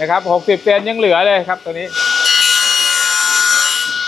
นะครับหกสิบเซนยังเหลือเลยครับตัวนี้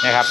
นะครับ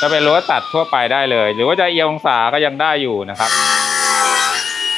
จะเป็นรั้วตัดทั่วไปได้เลย หรือว่าจะเอียงองศาก็ยังได้อยู่นะครับ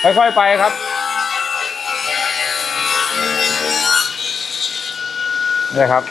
ค่อยๆไปครับ นะครับ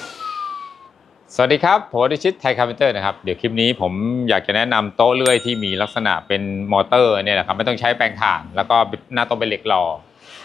สวัสดีครับ ผมดิชิตไทยคาร์เพนเตอร์นะครับ เดี๋ยวคลิปนี้ผมอยากจะแนะนำโต๊ะเลื่อยที่มีลักษณะเป็นมอเตอร์เนี่ยนะครับไม่ต้องใช้แปลงถ่าน แล้วก็หน้าโต๊ะเป็นเหล็กหล่อ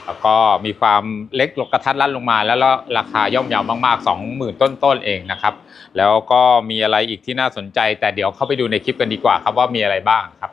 แล้วก็มีความเล็กลกระทัดรัดลงมา แล้วราคาย่อมเยาวมากๆ 20,000 ต้นๆเองนะครับ แล้วก็มีอะไรอีกที่น่าสนใจ แต่เดี๋ยวเข้าไปดูในคลิปกันดีกว่าครับว่ามีอะไรบ้างครับ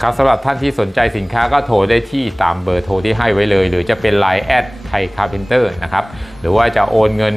ครับสำหรับท่านที่สนใจสินค้าก็โทรได้ที่ตามเบอร์โทรที่ให้ไว้เลย หรือจะเป็น Line แอดไทยคาร์เพนเตอร์นะครับหรือว่าจะโอนเงิน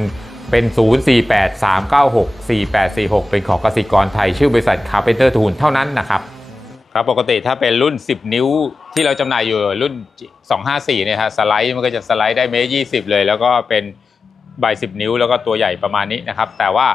เป็น 0483964846 เป็นของกสิกรไทย ชื่อบริษัทคาร์เพนเตอร์ทูนเท่านั้นนะครับ ครับปกติถ้าเป็นรุ่น 10 นิ้วที่เราจำหน่ายอยู่รุ่น 254เนี่ยฮะสไลด์มันก็จะสไลด์ได้เมตร20 เลย แล้วก็เป็นใบ10 นิ้ว แล้วก็ตัวใหญ่ประมาณนี้นะครับ แต่ว่า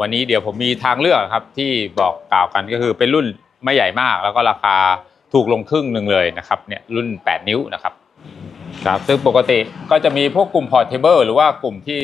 วันนี้เดี๋ยวผมมีทางเลือกครับที่บอกกล่าวกันก็คือเป็นรุ่นไม่ใหญ่มาก แล้วก็ราคาถูกลงครึ่งหนึ่งเลยนะครับเนี่ยรุ่น 8 นิ้วนะครับครับซึ่งปกติก็จะมีพวกกลุ่มพอร์ตเทเบิลหรือว่ากลุ่มที่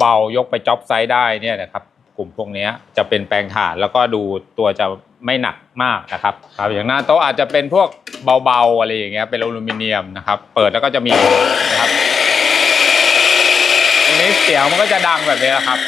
เบาๆ ยกไปจ็อบไซส์ได้เนี่ยนะครับกลุ่มพวกนี้จะเป็นแปลงถ่านแล้วก็ดูตัวจะไม่หนักมากนะครับครับอย่างหน้าโต๊ะอาจจะเป็นพวกเบาๆอะไรอย่างเงี้ยเป็นอลูมิเนียมนะครับ เปิดแล้วก็จะมีนะครับตรงนี้เสียงมันก็จะดังแบบนี้นะครับ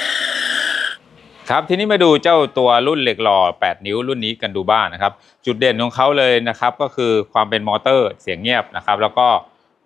ครับทีนี้มาดูเจ้าตัวรุ่นเหล็กหล่อ 8 นิ้วรุ่นนี้กันดูบ้างนะครับ จุดเด่นของเขาเลยนะครับก็คือความเป็นมอเตอร์เสียงเงียบนะครับ แล้วก็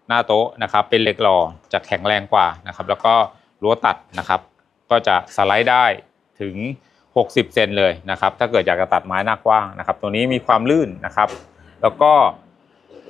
หน้าโต๊ะนะครับเป็นเหล็กหล่อจะแข็งแรงกว่านะครับแล้วก็รั้วตัดนะครับ ก็จะสไลด์ได้ถึง 60 เซนเลยนะครับ ถ้าเกิดอยากจะตัดไม้หน้ากว้างนะครับ ตัวนี้มีความลื่นนะครับ แล้วก็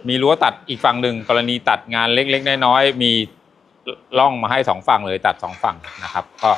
มีรั้วตัดอีกฝั่งหนึ่งกรณีตัดงานเล็กๆ น้อยๆมีร่องมาให้สองฝั่งเลยตัดสองฝั่งนะครับ ก็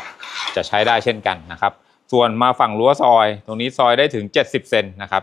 จะใช้ได้เช่นกันนะครับ ส่วนมาฝั่งรั้วซอย ตรงนี้ซอยได้ถึง 70 เซนนะครับ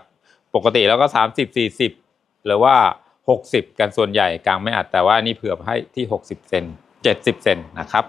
ปกติแล้วก็ 30 40 หรือว่า 60 กันส่วนใหญ่กลางไม่อัดแต่ว่านี่เผื่อให้ที่ 60 เซน70 เซนนะครับ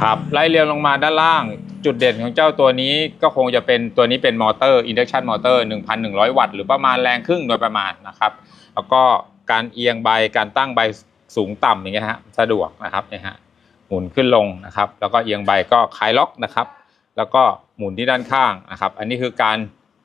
ครับไล่เรียงลงมาด้านล่างจุดเด่นของเจ้าตัวนี้ก็คงจะเป็นตัวนี้เป็นมอเตอร์ induction motor 1,100 วัตต์หรือประมาณแรงครึ่งโดยประมาณนะครับแล้วก็การเอียงใบการตั้งใบสูงต่ำอย่างเงี้ยฮะสะดวกนะครับเนี่ยฮะหมุนขึ้นลงนะครับ แล้วก็เอียงใบก็คลายล็อกนะครับ แล้วก็หมุนที่ด้านข้างนะครับ อันนี้คือการ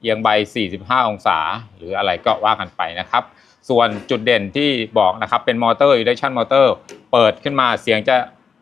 อียงใบ 45 องศา หรืออะไรก็ว่ากันไปนะครับ ส่วนจุดเด่นที่บอกนะครับเป็นมอเตอร์ induction motor เปิดขึ้นมาเสียงจะ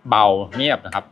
เบาเงียบนะครับ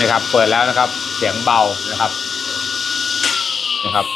นะครับ เปิดแล้วนะครับเสียงเบานะครับนะครับ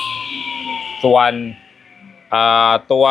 ส่วนอ่อตัว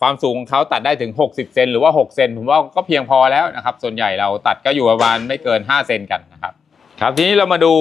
ความสูงของเขาตัดได้ถึง 60 เซนหรือว่า 6 เซนผมว่าก็เพียงพอแล้วนะครับ ส่วนใหญ่เราตัดก็อยู่ประมาณไม่เกิน 5 เซนกันนะครับ ครับทีนี้เรามาดู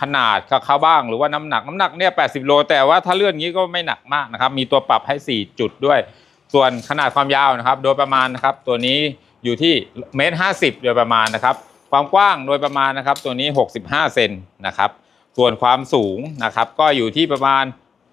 ขนาดเขาบ้างหรือว่าน้ำหนักน้ำหนักเนี่ย80โล แต่ว่าถ้าเลื่อนงี้ก็ไม่หนักมากนะครับ มีตัวปรับให้ 4 จุดด้วย ส่วนขนาดความยาวนะครับ โดยประมาณนะครับ ตัวนี้อยู่ที่เมตรห้าสิบโดยประมาณนะครับ ความกว้างโดยประมาณนะครับ ตัวนี้ 65เซนนะครับ ส่วนความสูงนะครับ ก็อยู่ที่ประมาณ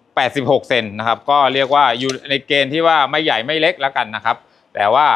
86เซนนะครับก็เรียกว่าอยู่ในเกณฑ์ที่ว่าไม่ใหญ่ไม่เล็กแล้วกันนะครับ แต่ว่า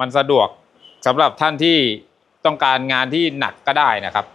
มันสะดวกสำหรับท่านที่ต้องการงานที่หนักก็ได้นะครับ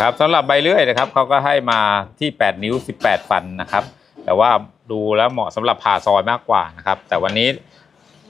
ครับสำหรับใบเลื่อยนะครับเขาก็ให้มาที่ 8 นิ้ว 18 ฟันนะครับ แต่ว่าดูแล้วเหมาะสำหรับผ่าซอยมากกว่านะครับ แต่วันนี้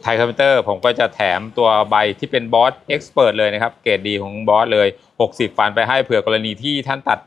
ไทยคอมพิวเตอร์ผมก็จะแถมตัวใบที่เป็นบอสเอ็กซ์เพรสเลยนะครับ เกรดดีของบอสเลย 60 ฟันไปให้เผื่อกรณีที่ท่านตัด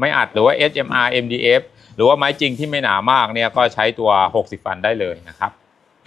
ไม่อัดหรือว่า HMR MDF หรือว่าไม้จริงที่ไม่หนามากเนี่ยก็ใช้ตัว 60 ฟันได้เลยนะครับ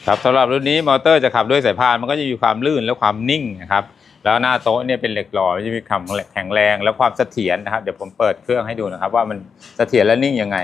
ครับสำหรับรุ่นนี้มอเตอร์จะขับด้วยสายพานมันก็จะมีความลื่นและความนิ่งนะครับ แล้วหน้าโต๊ะเนี่ยเป็นเหล็กหล่อมันจะมีความแข็งแรง และความเสถียรนะครับ เดี๋ยวผมเปิดเครื่องให้ดูนะครับ ว่ามันเสถียรและนิ่งยังไง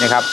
นี่ครับ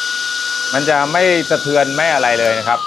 มันจะไม่สะเทือนไม่อะไรเลยนะครับ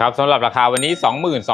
ครับสำหรับราคาวันนี้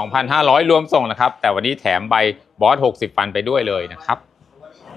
22,500 รวมส่งนะครับ แต่วันนี้แถมใบบอส 60 ฟันไปด้วยเลยนะครับ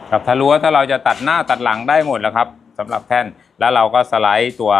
ครับถ้ารู้ว่าถ้าเราจะตัดหน้าตัดหลังได้หมดแล้วครับสำหรับแท่นแล้วเราก็สไลด์ตัว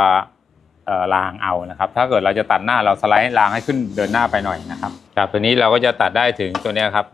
รางเอานะครับ ถ้าเกิดเราจะตัดหน้าเราสไลด์รางให้ขึ้นเดินหน้าไปหน่อยนะครับครับตัวนี้เราก็จะตัดได้ถึงตัวนี้ครับ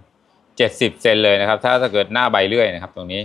70 เซนเลยนะครับ ถ้าเกิดหน้าใบเลื่อยนะครับ ตรงนี้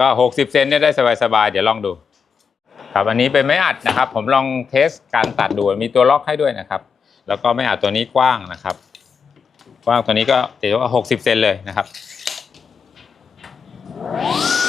ก็ 60 เซนเนี่ยได้สบายๆเดี๋ยวลองดูครับอันนี้เป็นไม้อัดนะครับ ผมลองเทสการตัดดูมีตัวล็อกให้ด้วยนะครับ แล้วก็ไม่อัดตัวนี้กว้างนะครับ กว้างตัวนี้ก็ถือว่า60เซนเลยนะครับ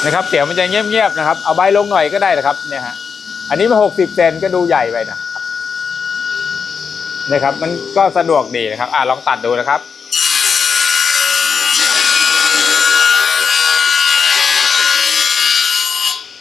นะครับเสียงมันจะเงียบๆนะครับ เอาใบลงหน่อยก็ได้นะครับเนี่ยฮะ อันนี้มาหกสิบเซนก็ดูใหญ่ไปนะนะครับ มันก็สะดวกดีนะครับ อ่าลองตัดดูนะครับ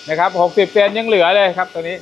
นะครับหกสิบเซนยังเหลือเลยครับตัวนี้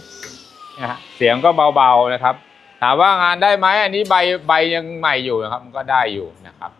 นะฮะเสียงก็เบาๆนะครับ ถามว่างานได้ไหมอันนี้ใบใบยังใหม่อยู่นะครับ มันก็ได้อยู่นะครับ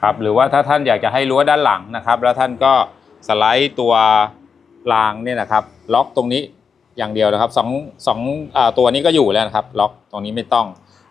ครับ หรือว่าถ้าท่านอยากจะให้รั้วด้านหลังนะครับ แล้วท่านก็สไลด์ตัวรางเนี่ยนะครับ ล็อกตรงนี้ อย่างเดียวนะครับสองสองอตัวนี้ก็อยู่แล้วนะครับ ล็อกตรงนี้ไม่ต้อง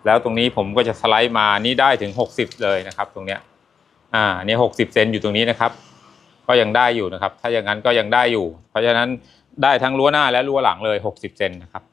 แล้วตรงนี้ผมก็จะสไลด์มานี่ได้ถึง 60 เลยนะครับ ตรงเนี้ยอ่านี่60เซนอยู่ตรงนี้นะครับ ก็ยังได้อยู่นะครับ ถ้าอย่างนั้นก็ยังได้อยู่ เพราะฉะนั้นได้ทั้งรั้วหน้าและรั้วหลังเลย 60เซนนะครับ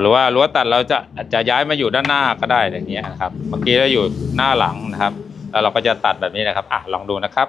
หรือว่ารั้วตัดเราจะจะย้ายมาอยู่ด้านหน้าก็ได้อย่างเงี้ยนะครับ เมื่อกี้เราอยู่หน้าหลังนะครับ แล้วเราก็จะตัดแบบนี้นะครับอะลองดูนะครับ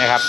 นะครับ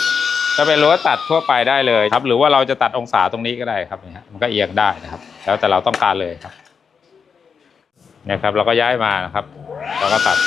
ก็เป็นรั้วตัดทั่วไปได้เลยครับ หรือว่าเราจะตัดองศาตรงนี้ก็ได้ครับเนี่ยมันก็เอียงได้นะครับ แล้วแต่เราต้องการเลยครับนะครับ เราก็ย้ายมานะครับเราก็ตัด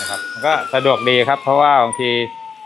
นะครับมันก็สะดวกดีครับ เพราะว่าบางที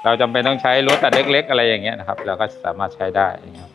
เราจำเป็นต้องใช้รั้วตัดเล็ก ๆ อะไรอย่างเงี้ยนะครับเราก็สามารถใช้ได้นะครับ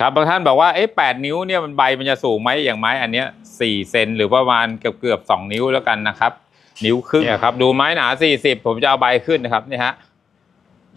ครับบางท่านบอกว่าเอ๊ะแปดนิ้วเนี่ยมันใบมันจะสูงไหมอย่างไม้อันเนี้ยสี่เซนหรือประมาณเกือบเกือบสองนิ้วแล้วกันนะครับ นิ้วครึ่งเนี่ยครับดูไม้หนาสี่สิบผมจะเอาใบขึ้นนะครับนี่ฮะ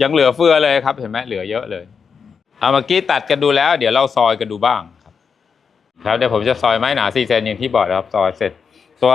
ยังเหลือเฟือเลยครับเห็นไหมเหลือเยอะเลยเอาเมื่อกี้ตัดกันดูแล้ว เดี๋ยวเราซอยกันดูบ้างครับครับเดี๋ยวผมจะซอยไม้หนาสี่เซนอย่างที่บอกนะครับซอยเสร็จ ตัว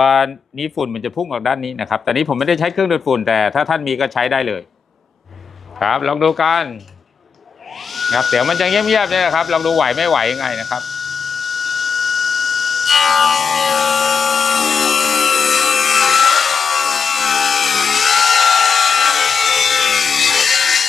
นี้ฝุ่นมันจะพุ่งออกด้านนี้นะครับแต่นี้ผมไม่ได้ใช้เครื่องดูดฝุ่นแต่ถ้าท่านมีก็ใช้ได้เลย ครับลองดูกันครับเสียงมันจะเงียบๆเนี่ยนะครับลองดูไหวไม่ไหวยังไงนะครับ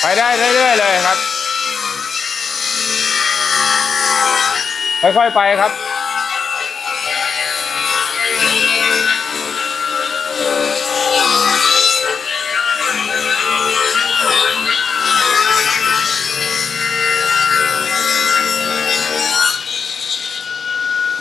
ไปได้เรื่อยๆเลยครับ ค่อยๆไปครับ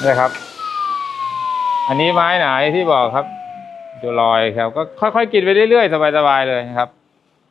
นี่ครับ อันนี้ไม้ไหนที่บอกครับดูรอยครับ ก็ค่อยๆกินไปเรื่อยๆ สบายๆเลยครับ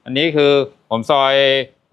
อันนี้คือผมซอย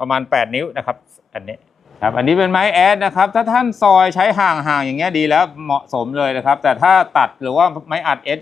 ประมาณ 8 นิ้วนะครับ อันนี้ครับอันนี้เป็นไม้แอดนะครับ ถ้าท่านซอยใช้ห่างๆอย่างเงี้ยดีแล้วเหมาะสมเลยนะครับ แต่ถ้าตัดหรือว่าไม้อัด S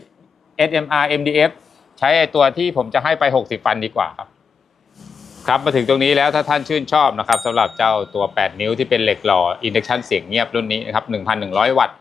SMR MDF ใช้ไอตัวที่ผมจะให้ไป 60 ฟันดีกว่าครับครับมาถึงตรงนี้แล้วถ้าท่านชื่นชอบนะครับสำหรับเจ้าตัว 8 นิ้วที่เป็นเหล็กหล่อ induction เสียงเงียบรุ่นนี้นะครับ 1,100 วัตต์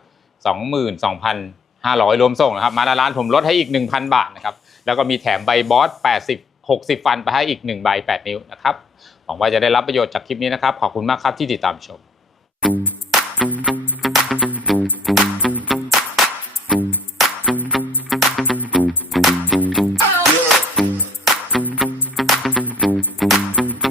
22,500 รวมส่งนะครับ มาหน้าร้านผมลดให้อีก 1,000 บาทนะครับ แล้วก็มีแถมใบบอส 80 60 ฟันไปให้อีก1ใบ8 นิ้วนะครับหวังว่าจะได้รับประโยชน์จากคลิปนี้นะครับ ขอบคุณมากครับที่ติดตามชม